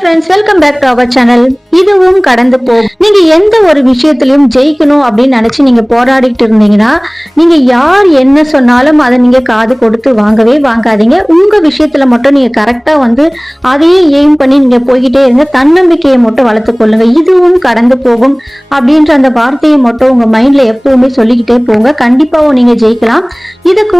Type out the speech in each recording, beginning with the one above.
friends welcome back to our channel இதுவும் கடந்து போகும் நீங்க எந்த ஒரு விஷயத்திலையும் ஜெயிக்கணும் அப்படின்னு நினைச்சு நீங்க போராடிட்டு இருந்தீங்கன்னா நீங்க யார் என்ன சொன்னாலும் அதை நீங்க காது கொடுத்து வாங்கவே வாங்காதீங்க. உங்க விஷயத்துல மட்டும் நீங்க கரெக்டா வந்து அதையே எய்ம் பண்ணி நீங்க போய்கிட்டே இருங்க. தன்னம்பிக்கையை மட்டும் வளர்த்து கொள்ளுங்க. இதுவும் கடந்து போகும் அப்படின்ற அந்த வார்த்தையை மட்டும் உங்க மைண்ட்ல எப்பவுமே சொல்லிக்கிட்டே போங்க. கண்டிப்பாவும் நீங்க ஜெயிக்கலாம். இதுக்கு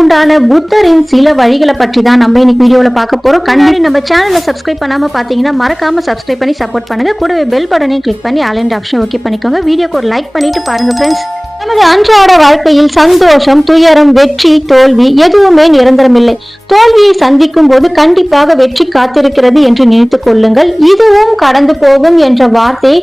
உண்டான புத்தரின் சில வழிகளை பற்றி தான் நம்ம இன்னைக்கு வீடியோல பார்க்க போறோம். கண்டிப்பா நம்ம சேனலை சப்ஸ்கிரைப் பண்ணாம பாத்தீங்கன்னா மறக்காம சப்ஸ்கிரைப் பண்ணி சப்போர்ட் பண்ணுங்க. கூடவே பெல் பட்டனையும் கிளிக் பண்ணி அலண்ட் ஆப்ஷன் ஓகே பண்ணிக்கோங்க. வீடியோக்கு ஒரு லைக் பண்ணிட்டு பாருங்க ஃப்ரெண்ட்ஸ் நமது அன்றாட வாழ்க்கையில் சந்தோஷம் துயரம் வெற்றி தோல்வி எதுவுமே நிரந்தரமில்லை. தோல்வியை சந்திக்கும் போது கண்டிப்பாக வெற்றி காத்திருக்கிறது என்று நினைத்து கொள்ளுங்கள். இதுவும் கடந்து போகும் என்ற வார்த்தை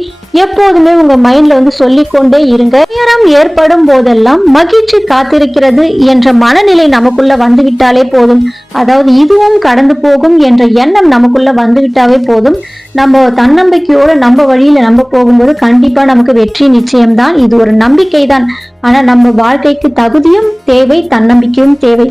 எப்போதுமே உங்க மைண்ட்ல வந்து சொல்லிக்கொண்டே இருங்க. துயரம் ஏற்படும் போதெல்லாம் மகிழ்ச்சி காத்திருக்கிறது என்ற மனநிலை நமக்குள்ள வந்துவிட்டாலே போதும். அதாவது இதுவும் கடந்து போகும் என்ற எண்ணம் நமக்குள்ள வந்துவிட்டாவே போதும். நம்ம தன்னம்பிக்கையோட நம்ம வழியில நம்ம போகும்போது கண்டிப்பா நமக்கு வெற்றி நிச்சயம்தான். இது ஒரு நம்பிக்கை தான் ஆனா நம்ம வாழ்க்கைக்கு தகுதியும் தேவை தன்னம்பிக்கையும் தேவை.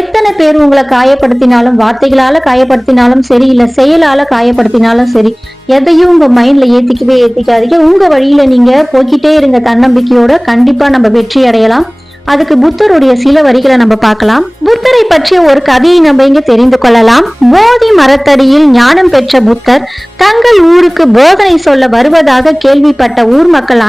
எத்தனை பேர் உங்களை காயப்படுத்தினாலும் வார்த்தைகளால காயப்படுத்தினாலும் சரி இல்ல செயலால காயப்படுத்தினாலும் சரி எதையும் உங்க மைண்ட்ல ஏத்திக்கவே ஏத்திக்காதீங்க. உங்க வழியில நீங்க போய்கிட்டே இருங்க. தன்னம்பிக்கையோட கண்டிப்பா நம்ம வெற்றி அடையலாம். அதுக்கு புத்தருடைய சில வரிகளை நம்ம பார்க்கலாம். புத்தரை பற்றிய ஒரு கதையை நம்ம இங்க தெரிந்து கொள்ளலாம். போதி மரத்தடியில் ஞானம் பெற்ற புத்தர் தங்கள் ஊருக்கு போதனை சொல்ல வருவதாக கேள்விப்பட்ட ஊர் மக்கள்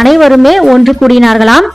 அனைவருமே ஒன்று கூடினார்களாம்.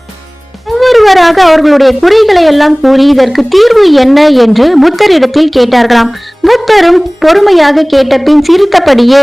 ஒவ்வொருவராக அவர்களுடைய குறைகளை எல்லாம் கூறி இதற்கு தீர்வு என்ன என்று புத்தரிடத்தில் கேட்டார்களாம். புத்தரும் பொறுமையாக கேட்டபின் சிரித்தபடியே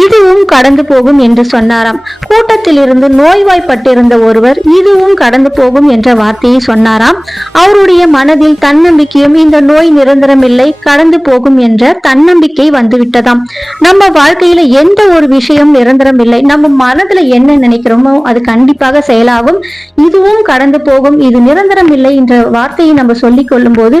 இதுவும் கடந்து போகும் என்று சொன்னாராம். கூட்டத்தில் இருந்து நோய்வாய்ப்பட்டிருந்த ஒருவர் இதுவும் கடந்து போகும் என்ற வார்த்தையை சொன்னாராம். அவருடைய மனதில் தன்னம்பிக்கையும் இந்த நோய் நிரந்தரமில்லை கடந்து போகும் என்ற தன்னம்பிக்கை வந்துவிட்டதாம். நம்ம வாழ்க்கையில எந்த ஒரு விஷயம் நிரந்தரம் இல்லை. நம்ம மனதுல என்ன நினைக்கிறோமோ அது கண்டிப்பாக செயலாகும். இதுவும் கடந்து போகும் இது நிரந்தரம் இல்லை என்ற வார்த்தையை நம்ம சொல்லிக் கொள்ளும் போது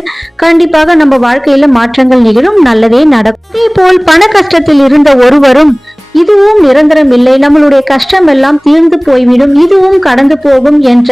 கண்டிப்பாக நம்ம வாழ்க்கையில மாற்றங்கள் நிகழும். நல்லதே நடக்கும். அதே போல் பண கஷ்டத்தில் இருந்த ஒருவரும் இதுவும் நிரந்தரம் இல்லை. நம்மளுடைய கஷ்டம் எல்லாம் தீர்ந்து போய்விடும். இதுவும் கடந்து போகும் என்ற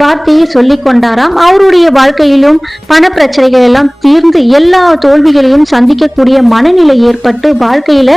வார்த்தையை சொல்லி கொண்டாராம். அவருடைய வாழ்க்கையிலும் பண பிரச்சனைகள் எல்லாம் தீர்ந்து எல்லா தோல்விகளையும் சந்திக்கக்கூடிய மனநிலை ஏற்பட்டு வாழ்க்கையில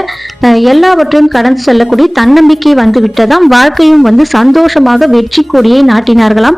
எல்லாவற்றையும் கடந்து செல்லக்கூடிய தன்னம்பிக்கை வந்து விட்டதாம். வாழ்க்கையும் வந்து சந்தோஷமாக வெற்றி கொடியை நாட்டினார்களாம்.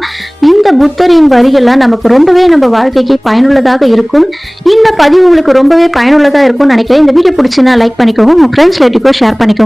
இந்த புத்தரின் வரிகள்லாம் நமக்கு ரொம்பவே நம்ம வாழ்க்கைக்கு பயனுள்ளதாக இருக்கும். இந்த பதிவு உங்களுக்கு ரொம்பவே பயனுள்ளதாக இருக்கும்னு நினைக்கிறேன். இந்த வீடியோ பிடிச்சுன்னா லைக் பண்ணிக்கோங்க. உங்க ஃப்ரெண்ட்ஸ் ரிலேட்டிவ்க்கோ ஷேர் பண்ணிக்கோங்க.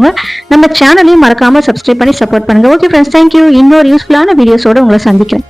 நம்ம சேனலையும் மறக்காம சப்ஸ்கிரைப் பண்ணி சப்போர்ட் பண்ணுங்கள் ஓகே ஃப்ரெண்ட்ஸ் தேங்க்யூ இன்னொரு யூஸ்ஃபுல்லான வீடியோஸோடு உங்களை சந்திக்கிறேன்.